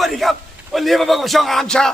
วัสดีครับ วันนี้มาพบกับช่องอาร์มชา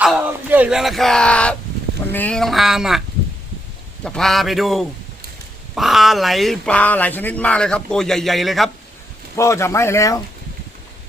เอาเยอะอีกแล้วนะครับวันนี้น้องอาร์มอะจะพาไปดูปลาไหลปลาหลายชนิดมากเลยครับ ตัวใหญ่ ๆ เลยครับพ่อจะไม่แล้ว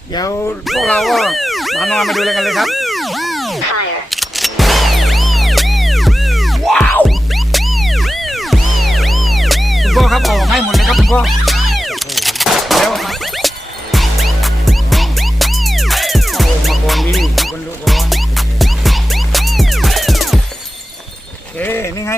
เดี๋ยวพวกเราก็มานอนมาดูเลยกันเลยครับ ว้าวคุณพ่อครับออกให้หมดเลยครับคุณพ่อ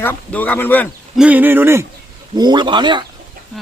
ครับ ดูครับเพื่อนๆนี่นี่ดูนี่งูหรือเปล่าเนี่ย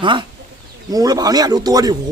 ฮะงูหรือเปล่าเนี่ยดูตัวดิโอ้โห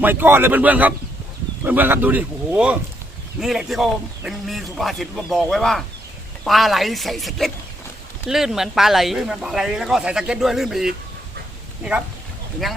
ไม่ก้อนเลยเพื่อนๆครับ เพื่อนๆครับดูดิโอ้โหนี่แหละที่เขาเป็นมีสุภาษิตบอกไว้ว่าปลาไหลใส่สเก็ตลื่นเหมือนปลาไหลลื่นมันปลาไหลแล้วก็ใส่สเก็ตด้วยลื่นไปอีกนี่ครับเห็นยัง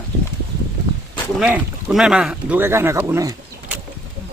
คุณแม่ คุณแม่มา ดูใกล้ๆหน่อยครับคุณแม่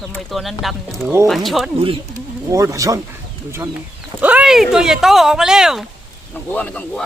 ทำไมตัวนั้นดำจังโอ้โหปลาชนดูดิโอ้ยปลาชนดูชนนี่เฮ้ยตัวใหญ่โตออกมาเร็วไม่ ต้องกลัวไม่ต้องกลัว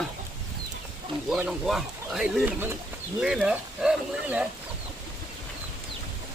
ไม่ต้องกลัวไม่ต้องกลัวเฮ้ยลื่นมึงลื่นเหรอเฮ้ยมึงลื่นเหรอ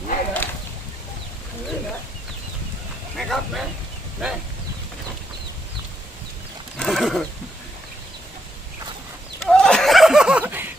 ลื่นเหรอลื่นเหรอแม่ครับแม่แม่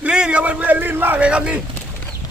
ลื่นครับเพื่อนลื่นมากเลยครับนี่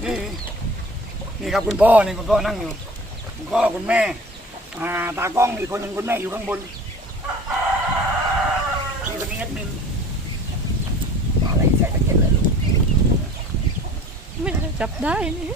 นี่นี่ครับคุณพ่อนี่คุณพ่อนั่งอยู่คุณพ่อคุณแม่ อ่าตากล้องอีกคนหนึ่งคุณแม่อยู่ข้างบน นี่คนนี้แอดมินอะไรใส่ตะเกียบเลยลูกไม่น่าจับได้นี่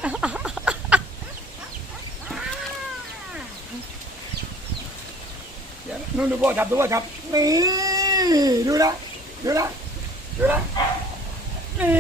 เดี๋ยวนู่นดูพ่อจับดูพ่อจับนี่ดูนะดูนะดูนะนี่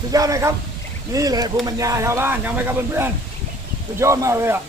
สุดยอดไหมครับ นี่เลยภูมิปัญญาชาวบ้านยังไหมครับเพื่อนๆสุดยอดมากเลยอะ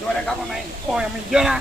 ตัวอะไรครับข้างในโอ้ยังมีเยอะนะ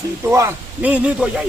สี่ตัว นี่นี่ตัวใหญ่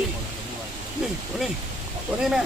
นี่ตัวนี้ตัวนี้แม่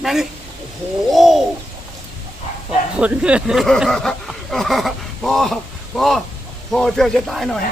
แม่นี่โอ้โหสองคนพ่อพ่อพ่อเสื้อจะตายหน่อย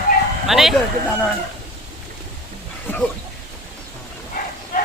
มาดิพ่อเสื้อจะตายหน่อย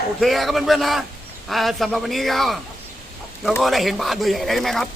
โอเคครับเพื่อนๆนะอ่าสำหรับวันนี้ก็เราก็ได้เห็นปลาตัวใหญ่แล้วใช่ไหมครับ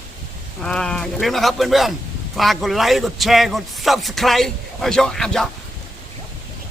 อ่าอย่าลืมนะครับเพื่อนๆฝากกดไลค์กดแชร์กด subscribe ให้ช่องอามจะ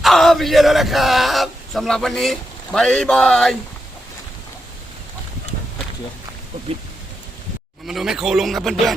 อาพี่เยอะแล้วนะครับสำหรับวันนี้ บายบายกดปิดมาดูแมคโครลงครับเพื่อน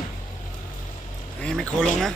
ๆ นี่แมคโครลงนะ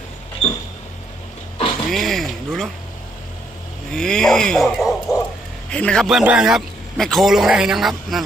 นี่ ดูเนาะนี่ เห็นไหมครับเพื่อนๆครับ แมคโครลงแล้วเห็นยังครับ นั่น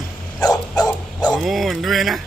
โอ้ด้วยนะ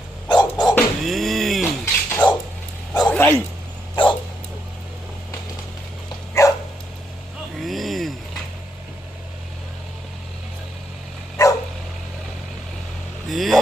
นี่ เฮ้ยนี่ นี่ค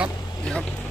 รับนี่ครับ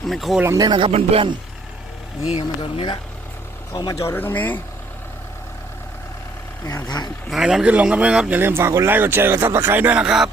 นี่แมคแมคโครลำเล็กนะครับเพื่อนๆนี่มาจอดตรงนี้ละเขามาจอดไว้ตรงนี้นี่ครับถ่ายถ่ายตอนขึ้นลงครับเพื่อนครับอย่าลืมฝากกดไลค์กดแชร์กดซับสไครต์ด้วยนะครับ